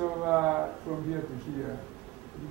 So uh, from here to here,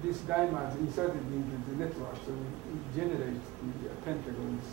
this diamond inserted into the network, so it generates the uh, pentagons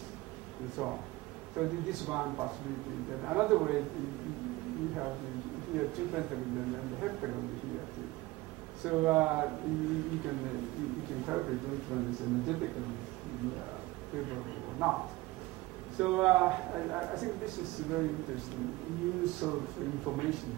and so on. So this one possibility. Then another way, you have the, here two pentagons and, the heptagon here too. So uh, you, you, can uh, you, you, can calculate which one is energetically uh, favorable or not. So uh, I, I, think this is very interesting use of information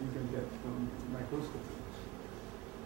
you can get from microscopy.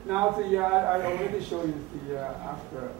Now the, uh, I already showed you the uh, after,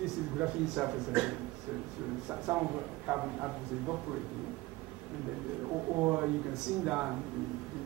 this is graphene surface again. So, so some of the carbon atoms evaporating, and then, or, or, you can thin down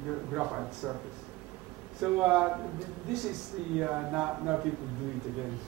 the, the graphite surface. So uh, th this is the, uh, now, now people do it again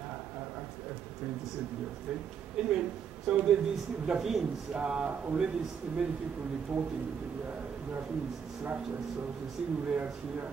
uh, after, after 20, 30 years. Okay? Anyway, so the, these graphenes are already many people reporting the uh, graphene structures. So the single layers here,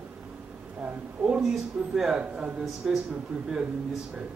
and all these prepared, uh, the specimen prepared in this way,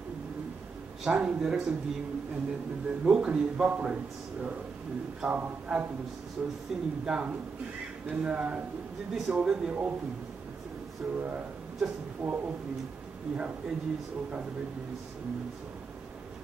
shining direction beam, and then, then locally evaporates uh, the carbon atoms, so thinning down. Then uh, this already opened. So uh, just before opening, you have edges, all kinds of edges, and so on.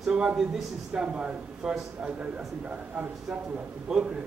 So uh, this is done by first, I, I, I think uh, Zettl at Berkeley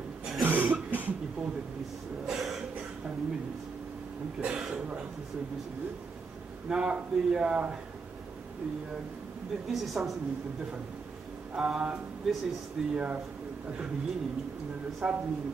reported this uh, images. Okay, so, right, so this is it. Now, the, uh, the, uh, th this is something different. Uh, this is the, uh, at the beginning, the suddenly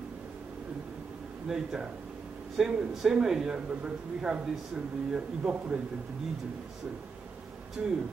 later, same, same area, but, but we have this, uh, the evaporated regions, uh, two,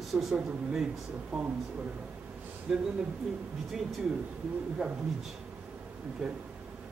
so sort of lakes or ponds, or whatever. Then, then the, between two, you have bridge, okay?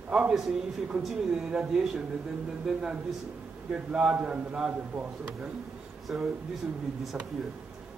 obviously, if you continue the radiation, then, then, then uh, this get larger and larger, both of them. So this will be disappeared.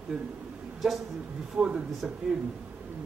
The, just before the disappearing,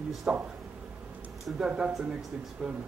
you stop. So that, that's the next experiment.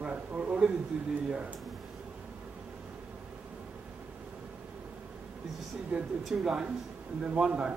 Right, already to the, uh, did you see the, the, two lines and then one line?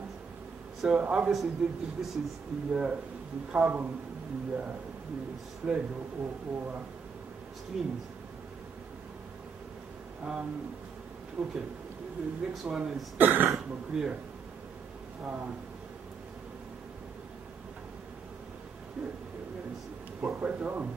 So obviously this is the, uh, the carbon, the, uh, the slag or, or, or uh, streams. Um, okay, the next one is much more clear. Uh, quite long.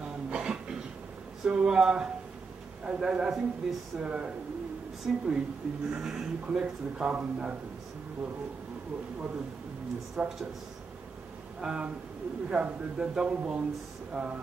Um, so uh, I, I, think this uh, simply you, connect the carbon atoms. What the structures? Um, we have the, the double bonds, uh,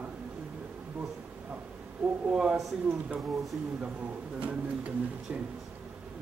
both, uh, or, or, single double, single double, then, then you can make a change.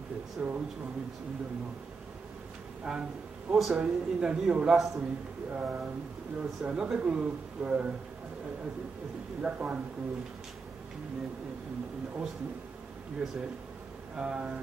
Okay, so which one, which we don't know. And also in, in the Rio last week, um, there was another group, uh, I, I, think, I think Yacamán group in, in, in Austin, USA, uh,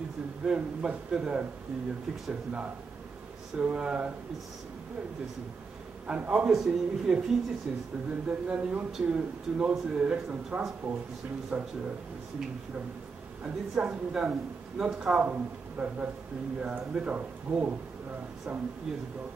is very much better the pictures now. So uh, it's very interesting. And obviously, if you're a physicist, then, then you want to, to know the electron transport through such a single filament. And this has been done, not carbon, but, but the uh, metal, gold, uh, some years ago.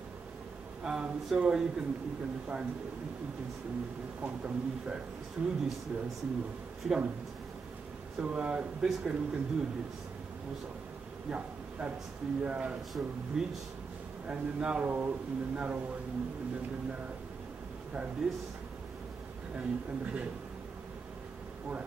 Um, so you can, you can find interesting quantum effect through this uh, single filament. So uh, basically, we can do this also. Yeah, that's the uh, so bridge and the narrow, in the narrow one, and then, then uh, have this and, and the bread. All right.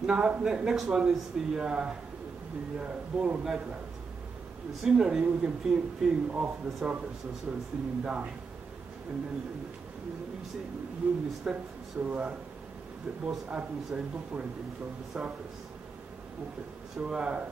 Now, ne next one is the, uh, the uh, boron nitride. Similarly, we can peel, peel off the surface, so, so it's thinning down. And then you see, doing the step, so uh, both atoms are evaporating from the surface. Okay, so uh,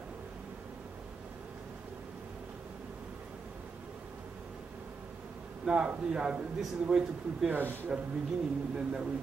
Now, uh, this is the way to prepare at the beginning, then uh, we,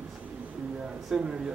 the uh, the,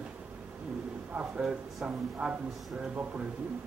uh, after some atoms evaporating,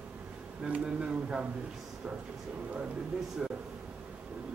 then, then, then we have this structure. So uh, this uh,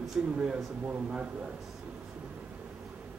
single layers of boron nitrides.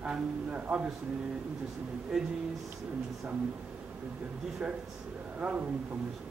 And uh, obviously interested in edges and some the defects, a lot of information.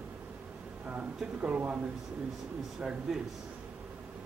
typical one is, is, is like this.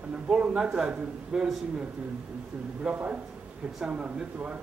And the boron nitride is very similar to, to the graphite, hexagonal network.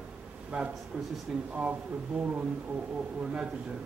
but consisting of boron or, or, or nitrogen.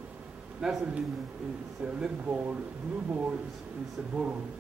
Nitrogen is a red ball, blue ball is, is a boron.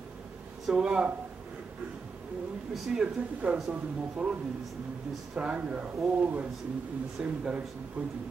So uh, you see a typical sort of morphology is this triangle always in, in the same direction pointing.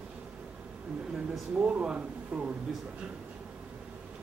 And, then the small one probably this one.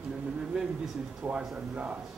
And then maybe this is twice as large.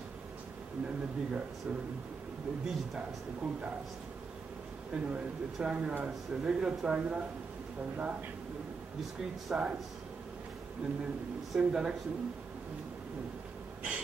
And then the bigger, so the digitized, the contrast. Anyway, the triangular is a regular triangular, like that, discrete size, and then same direction.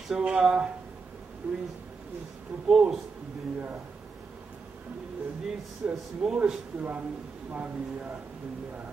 So uh, we, we proposed the, uh, the these uh, smallest one are the, uh, the uh,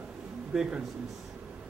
vacancies.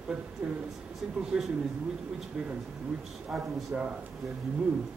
But uh, simple question is which, which vacancies, which atoms are removed.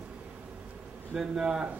Then uh,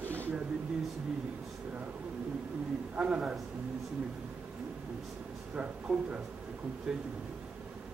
these regions, we, we analyzed the symmetry, the contrast quantitatively.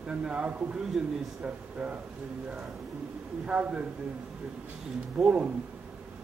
Then our conclusion is that the, we, we have the, the, the, the boron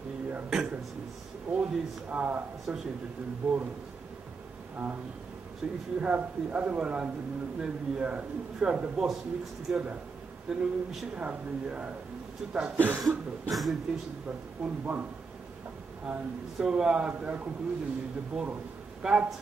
the uh. All these are associated with borons. Um, so if you have the other one, and maybe uh, if you have the both mixed together, then we should have the uh, two types of presentation, but only one. And so uh, the conclusion is the boron. But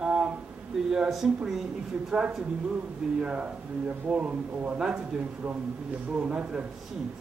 um, the, uh, simply, if you try to remove the, uh, the boron or nitrogen from the boron nitride sheet,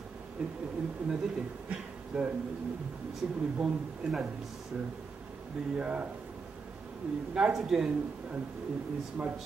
energetic, the, simply bond energies. Uh, the, uh, the nitrogen uh, is much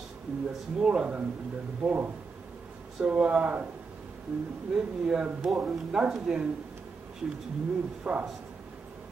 uh, smaller than the, boron. So uh, maybe uh, nitrogen should be moved fast.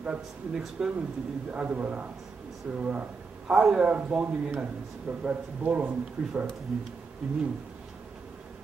But in experiment is the other way around. So higher bonding energies, but, but boron prefer to be removed.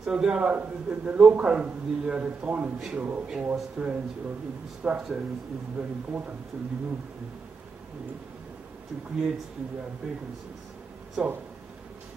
So there are the, the, local the electronics or, or strange or structure is, is very important to remove the, the, to create the uh, vacancies. So,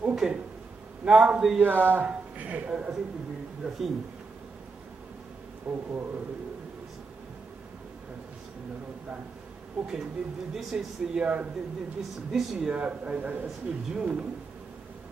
okay, now the uh, I, think the graphene or, or Okay, this is the, uh, this this year, I, I think June,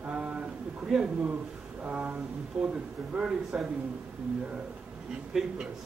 uh, the Korean group um, reported the very exciting the, uh, papers.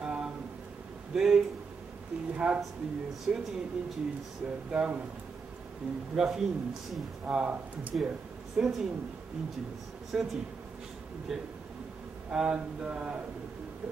Um, they, they had the 30 inches uh, down, the graphene sheet are prepared. 13 inches, 30, okay. And uh,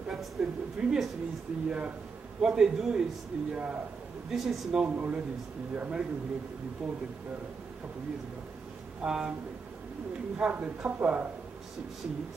but the, previously is the uh, what they do is the uh, this is known already. The American group reported uh, a couple of years ago. Um, you have the copper sheet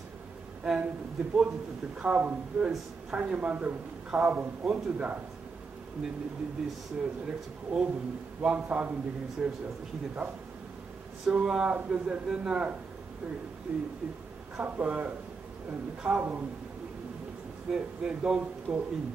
and deposit the carbon, very tiny amount of carbon onto that. This uh, electric oven, 1000 degrees Celsius, heated up. So uh, the, the, then uh, the, the, the, copper and the carbon, they, they don't go in.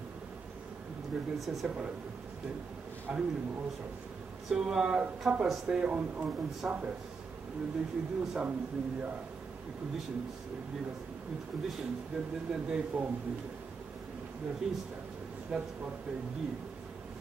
They're separated. The aluminum also. So uh, copper stay on, on, on surface if you do some the, uh, the conditions, uh, give us with conditions, then, then, they form the, the heat structure. That's what they did.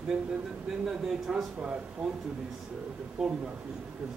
Then, then, then they transfer onto this uh, the polymer field because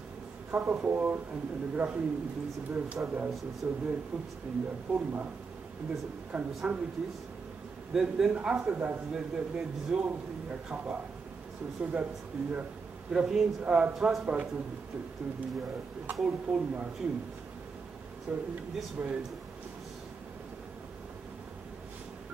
copper four and, and, the graphene is very fragile, so, so they put in the uh, polymer in this kind of sandwiches. Then, then after that, they, they, they dissolve the uh, copper so, so that the uh, graphenes are transferred to, to, to the uh, polymer fumes. So this way,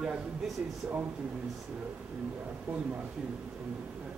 yeah, this is onto this uh, uh, polymer film and,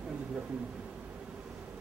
and, the graphene.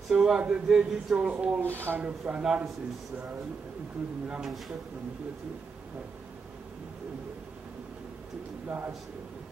So uh, they, did all, all kind of analysis, uh, including Raman spectrum here too. large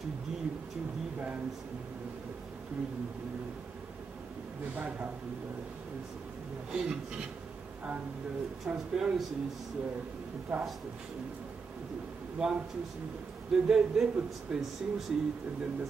2D, 2D bands, including the they might have the, things. And uh, transparency is uh, fantastic. One, two, three. They, they, they put the single seed and then the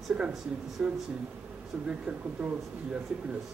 second seed, the third seed, so they can control the uh, thickness.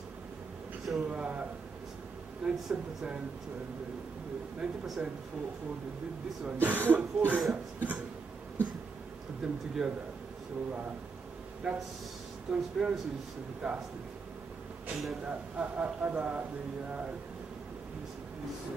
So 97%, uh, 90% for, for the, this one, four, four layers, put them together. So uh, that's transparency is fantastic and then uh, uh, uh, other the this, this uh,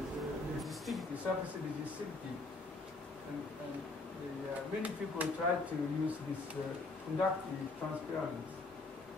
resistivity, surface resistivity. And, and the, uh, many people try to use this uh, conductive transparent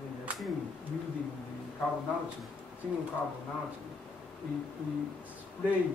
the uh, film using the carbon nanotube, single carbon nanotube. We, we spray,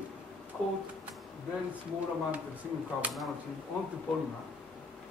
coat very small amount of single carbon nanotube onto polymer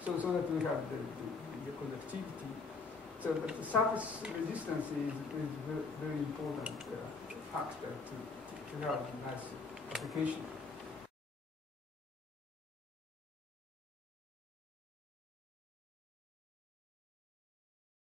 so, so that we have the, the, the conductivity. So but the surface resistance is, is very, very important uh, factor to, to have a nice application.